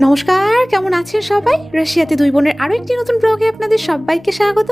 নমস্কার কেমন আছেন সবাই? রাশিয়াতে দুই বোনের আরও একটি নতুন ব্লগে আপনাদের সবাইকে স্বাগত।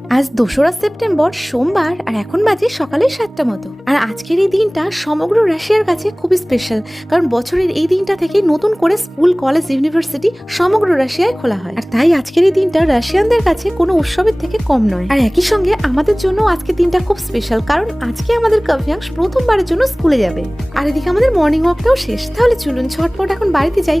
আজ দোসরা সেপ্টেম্বর, সোমবার, আর এখন বাজে সকালে সাতটা মতো। আর আজকের এই দিনটা সমগ্র রাশিয়ার কাছে খুবই স্পেশাল কারণ বছরের এই দিনটা থেকে নতুন করে স্কুল কলেজ ইউনিভার্সিটি সমগ্র রাশিয়ায় খোলা হয়। আর তাই আজকের এই দিনটা রাশিয়ানদের কাছে কোনো উৎসবের থেকে কম নয়। আর একই সঙ্গে আমাদের জন্য আজকের দিনটা খুব স্পেশাল কারণ আজকে আমাদের কাভিয়াংশ প্রথমবারের জন্য স্কুলে যাবে। আর এদিকে আমাদের মর্নিং ওয়াকটাও শেষ। তাহলে চলুন ছটপট এখন বাড়িতে যাই,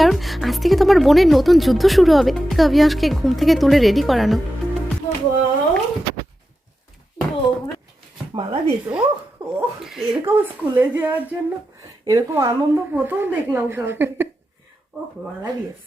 কারণ আজ থেকে তোমার বোনের নতুন যুদ্ধ শুরু হবে। কাভিয়াংশকে ঘুম থেকে তুলে রেডি করানো। বাবা মালা দিস ও ও এরকম স্কুলে যাওয়ার জন্য এরকম আনন্দ প্রথম দেখলাম কাউকে ও মালা দিস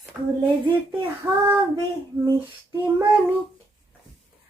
স্কুলে যেতে হবে মিষ্টি মানিক।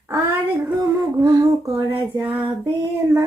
আর ঘুমু ঘুমু করা যাবে না।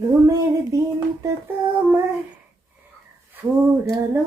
ঘুমের দিন তো তোমার ফুরালো।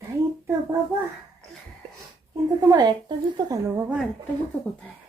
তাই তো বাবা। কিন্তু তোমার একটা জুতো কেন বাবা? আরেকটা জুতো কোথায়?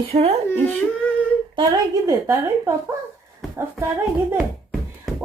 ঈশ্বরা ঈশ্বর তারাই গিদে, তারাই পাপা তারাই গিদে।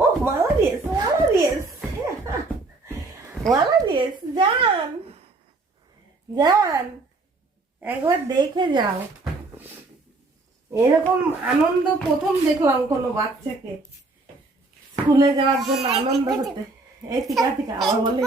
ও মালাদিস যান যান, একবার দেখে যাও। এরকম আনন্দ প্রথম দেখলাম কোনো বাচ্চাকে। স্কুলে যাওয়ার জন্য আনন্দ হতে। এই টিকা টিকা আবার বলে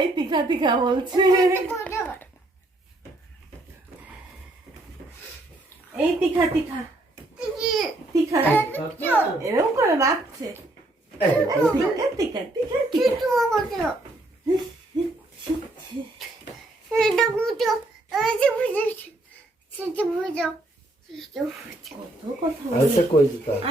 এই টিকা টিকা বলছে এই টিকা টিকা টিকা এরকম করে রাখছে টিকা টিকা টিকা টিকা কত কথা বলে। আরেকটা কই দিতা আরেকটা জুতো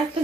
একটু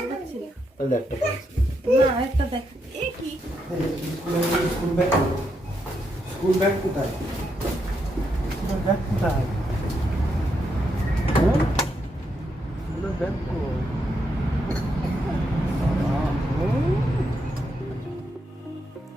দেখাচ্ছি না। তাহলে একটা পাচ্ছি না আরেকটা দেখ। এ কি? স্কুল ব্যাগ স্কুল ব্যাগ কোথায়? স্কুল ব্যাগ কোথায় হ্যাঁ? স্কুলের ব্যাগ কই?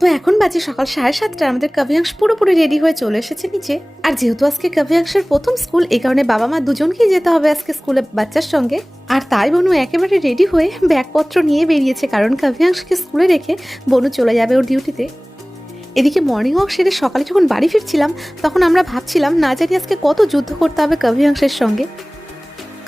তো এখন বাজে সকাল সাড়ে সাতটা আমাদের কাভিয়াংশ পুরোপুরি রেডি হয়ে চলে এসেছে নিচে। আর যেহেতু আজকে কাভিয়াংশের প্রথম স্কুল এই কারণে বাবা মা দুজনকেই যেতে হবে আজকে স্কুলে বাচ্চার সঙ্গে। আর তাই বনু একেবারে রেডি হয়ে ব্যাগপত্র নিয়ে বেরিয়েছে কারণ কাভিয়াংশকে স্কুলে রেখে বনু চলে যাবে ওর ডিউটিতে এদিকে মর্নিং ওয়াক সেরে সকালে যখন বাড়ি ফিরছিলাম তখন আমরা ভাবছিলাম না জানি আজকে কত যুদ্ধ করতে হবে কাভিয়াংশের সঙ্গে।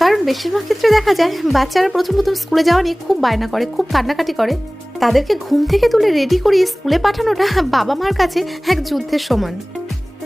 কারণ বেশিরভাগ ক্ষেত্রে দেখা যায়, বাচ্চারা প্রথম প্রথম স্কুলে যাওয়া নিয়ে খুব বায়না করে, খুব কান্নাকাটি করে। তাদেরকে ঘুম থেকে তুলে রেডি করিয়ে স্কুলে পাঠানোটা বাবা মার কাছে এক যুদ্ধের সমান।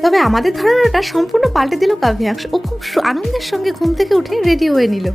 তবে আমাদের ধারণাটা সম্পূর্ণ পাল্টে দিল কাভিয়াংশ। ও খুব আনন্দের সঙ্গে ঘুম থেকে উঠে রেডি হয়ে নিল।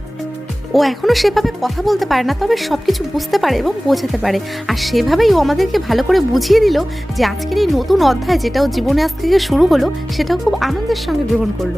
ও এখনও সেভাবে কথা বলতে পারে না, তবে সব কিছু বুঝতে পারে এবং বোঝাতে পারে। আর সেভাবেই ও আমাদেরকে ভালো করে বুঝিয়ে দিল যে আজকের এই নতুন অধ্যায় যেটা ও জীবনে আজ থেকে শুরু হলো, সেটাও খুব আনন্দের সঙ্গে গ্রহণ করল।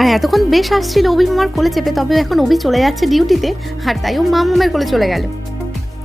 আর এতক্ষণ বেশ আসছিল অভি মামার কোলে চেপে, তবে এখন অভি চলে যাচ্ছে ডিউটিতে, আর তাই ও মা মামার কোলে চলে গেল।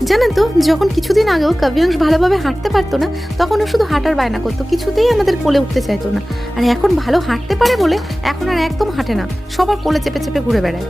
জানেন তো, যখন কিছুদিন আগেও কাব্যাংশ ভালোভাবে হাঁটতে পারতো না, তখন ও শুধু হাঁটার বায়না করতো, কিছুতেই আমাদের কোলে উঠতে চাইতো না। আর এখন ভালো হাঁটতে পারে বলে এখন আর একদম হাঁটে না, সবার কোলে চেপে চেপে ঘুরে বেড়ায়।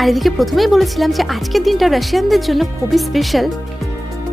আর এদিকে প্রথমেই বলেছিলাম যে, আজকের দিনটা রাশিয়ানদের জন্য খুবই স্পেশাল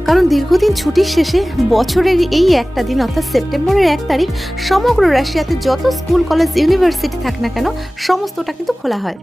কারণ দীর্ঘদিন ছুটির শেষে বছরের এই একটা দিন, অর্থাৎ সেপ্টেম্বরের এক তারিখ, সমগ্র রাশিয়াতে যত স্কুল, কলেজ, ইউনিভার্সিটি থাকে না কেন, সমস্তটা কিন্তু খোলা হয়।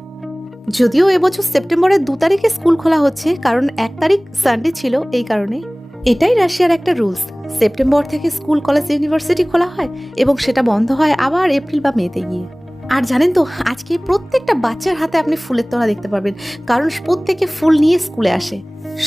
যদিও এবছর সেপ্টেম্বরের দু তারিখে স্কুল খোলা হচ্ছে, কারণ এক তারিখ সানডে ছিল এই কারণে এটাই রাশিয়ার একটা রুলস। সেপ্টেম্বর থেকে স্কুল, কলেজ, ইউনিভার্সিটি খোলা হয় এবং সেটা বন্ধ হয় আবার এপ্রিল বা মেতে গিয়ে। আর জানেন তো, আজকে প্রত্যেকটা বাচ্চার হাতে আপনি ফুলের তোড়া দেখতে পাবেন কারণ প্রত্যেকে ফুল নিয়ে স্কুলে আসে।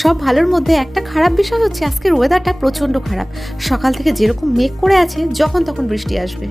সব ভালোর মধ্যে একটা খারাপ বিষয় হচ্ছে আজকের ওয়েদারটা প্রচণ্ড খারাপ। সকাল থেকে যেরকম মেঘ করে আছে, যখন তখন বৃষ্টি আসবে।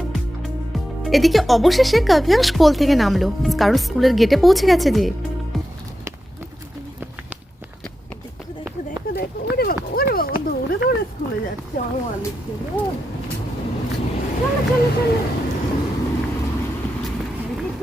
এদিকে অবশেষে কাভিয়াংশ কোল থেকে নামলো, কারণ স্কুলের গেটে পৌঁছে গেছে যে। দৌড়ে দৌড়ে স্কুলে যাচ্ছে আমার মালিক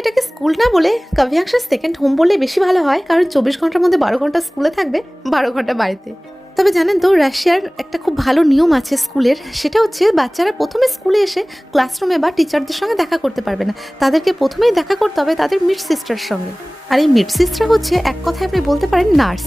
এটাকে স্কুল না বলে কাভিয়াংশের সেকেন্ড হোম বললে বেশি ভালো হয়, কারণ চব্বিশ ঘণ্টার মধ্যে বারো ঘণ্টা স্কুলে থাকবে, বারো ঘণ্টা বাড়িতে। তবে জানেন তো, রাশিয়ার একটা খুব ভালো নিয়ম আছে স্কুলের, সেটা হচ্ছে বাচ্চারা প্রথমে স্কুলে এসে ক্লাসরুমে বা টিচারদের সঙ্গে দেখা করতে পারবে না। তাদেরকে প্রথমেই দেখা করতে হবে তাদের মিড সিস্টারের সঙ্গে। আর এই মিড সিস্টার হচ্ছে, এক কথায় আপনি বলতে পারেন নার্স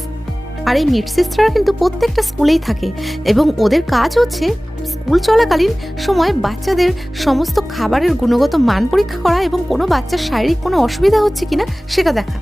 আর এই মিড সিস্টাররা কিন্তু প্রত্যেকটা স্কুলেই থাকে, এবং ওদের কাজ হচ্ছে স্কুল চলাকালীন সময় বাচ্চাদের সমস্ত খাবারের গুণগত মান পরীক্ষা করা এবং কোনো বাচ্চার শারীরিক কোনো অসুবিধা হচ্ছে কিনা সেটা দেখা।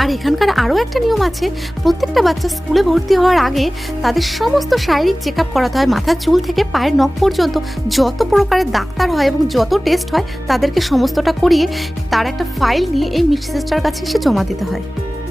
আর এখানকার আরও একটা নিয়ম আছে, প্রত্যেকটা বাচ্চা স্কুলে ভর্তি হওয়ার আগে তাদের সমস্ত শারীরিক চেক আপ করাতে হয়। মাথার চুল থেকে পায়ের নখ পর্যন্ত যত প্রকারের ডাক্তার হয় এবং যত টেস্ট হয়, তাদেরকে সমস্তটা করিয়ে তার একটা ফাইল নিয়ে এই মিড সিস্টার কাছে এসে জমা দিতে হয়।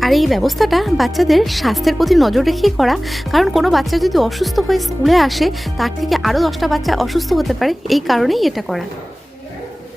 আর এই ব্যবস্থাটা বাচ্চাদের স্বাস্থ্যের প্রতি নজর রেখেই করা। কারণ কোনো বাচ্চা যদি অসুস্থ হয়ে স্কুলে আসে, তার থেকে আরও দশটা বাচ্চা অসুস্থ হতে পারে, এই কারণেই এটা করা।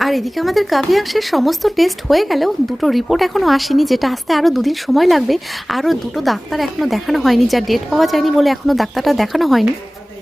আর এদিকে আমাদের কাব্যাংশের সমস্ত টেস্ট হয়ে গেলেও দুটো রিপোর্ট এখনও আসেনি, যেটা আসতে আরও দুদিন সময় লাগবে। আরও দুটো ডাক্তার এখনও দেখানো হয়নি, যা ডেট পাওয়া যায়নি বলে এখনও ডাক্তারটা দেখানো হয়নি।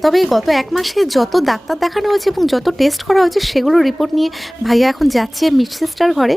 তবে গত এক মাসে যত ডাক্তার দেখানো হয়েছে এবং যত টেস্ট করা হয়েছে, সেগুলো রিপোর্ট নিয়ে ভাইয়া এখন যাচ্ছে মিড সিস্টার ঘরে।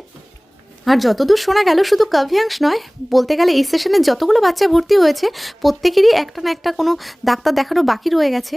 আর যতদূর শোনা গেল শুধু কাভিয়াংশ নয় বলতে গেলে এই সেশনে যতগুলো বাচ্চা ভর্তি হয়েছে প্রত্যেকেরই একটা না একটা কোনো ডাক্তার দেখানো বাকি রয়ে গেছে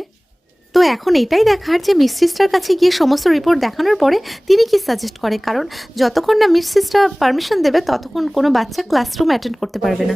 তো এখন এটাই দেখার যে মিস সিস্টার কাছে গিয়ে সমস্ত রিপোর্ট দেখানোর পরে তিনি কি সাজেস্ট করে কারণ যতক্ষণ না মিস সিস্টার পারমিশন দেবে ততক্ষণ কোনো বাচ্চা ক্লাসরুম অ্যাটেন্ড করতে পারবে না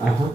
Ага.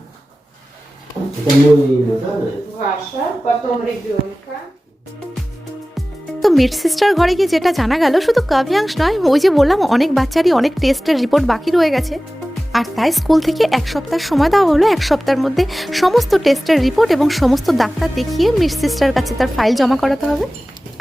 Это мой надо. Ваша, потом ребенка. মিড সিস্টার ঘরে গিয়ে যেটা জানা গেল শুধু কাভিয়াংশ নয় ওই যে বললাম অনেক বাচ্চারই অনেক টেস্টের রিপোর্ট বাকি রয়ে গেছে। আর তাই স্কুল থেকে এক সপ্তাহ সময় দেওয়া হলো এক সপ্তাহের মধ্যে সমস্ত টেস্টের রিপোর্ট এবং সমস্ত ডাক্তার দেখিয়ে মিড সিস্টার কাছে তার ফাইল জমা করাতে হবে।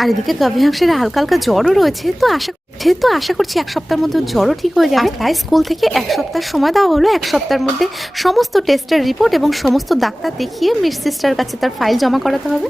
আর এদিকে কাভিয়াংশের হালকা হালকা জ্বরও রয়েছে তো আশা যেহেতু আশা করছি এক সপ্তাহের মধ্যে জ্বরও ঠিক হয়ে যাবে তাই স্কুল থেকে এক সপ্তাহ সময় দেওয়া হলো এক সপ্তাহের মধ্যে সমস্ত টেস্টের রিপোর্ট এবং সমস্ত ডাক্তার দেখিয়ে মিড সিস্টার কাছে তার ফাইল জমা করাতে হবে।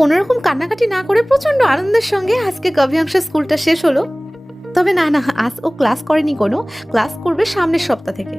কোনো রকম কান্নাকাটি না করে প্রচণ্ড আনন্দের সঙ্গে আজকে কাব্যাংশ স্কুলটা শেষ হলো। তবে না না, আজ ও ক্লাস করেনি কোনো। ক্লাস করবে সামনের সপ্তাহ থেকে।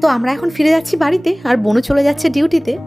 তো আমরা এখন ফিরে যাচ্ছি বাড়িতে আর বোনও চলে যাচ্ছে ডিউটিতে।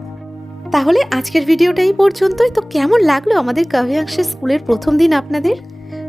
তাহলে আজকের ভিডিওটা এই পর্যন্তই। তো কেমন লাগল আমাদের কাব্যাংশের স্কুলের প্রথম দিন আপনাদের?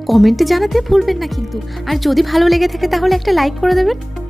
কমেন্টে জানাতে ভুলবেন না কিন্তু। আর যদি ভালো লেগে থাকে তাহলে একটা লাইক করে দেবেন।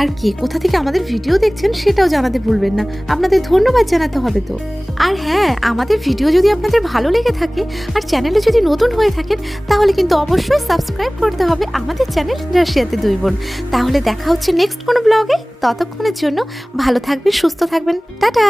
আর কে কোথা থেকে আমাদের ভিডিও দেখছেন সেটাও জানাতে ভুলবেন না। আপনাদের ধন্যবাদ জানাতে হবে তো। আর হ্যাঁ আমাদের ভিডিও যদি আপনাদের ভালো লেগে থাকে আর চ্যানেলে যদি নতুন হয়ে থাকেন, তাহলে কিন্তু অবশ্যই সাবস্ক্রাইব করতে হবে আমাদের চ্যানেল রাশিয়াতে দুই বোন। তাহলে দেখা হচ্ছে নেক্সট কোনো ব্লগে ততক্ষণের জন্য ভালো থাকবেন, সুস্থ থাকবেন। টাটা!